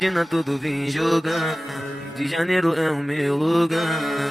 Imagina tudo vim jogando. De janeiro é o meu lugar.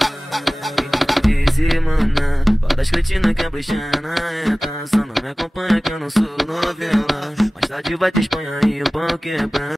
De semana, para as cretinas que a bruxana é Só não me acompanha que eu não sou novela. Mais tarde vai ter Espanha e o pão quebrando.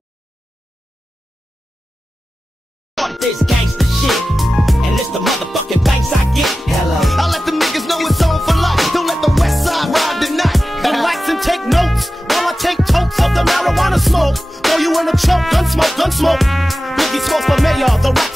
This gangsta shit, and it's the motherfucking thanks I get. Hello. I let the niggas know it's on for life. Don't let the west side ride tonight. Relax and take notes while I take totes of the marijuana smoke. Throw you in a choke, Most for mayor, the rap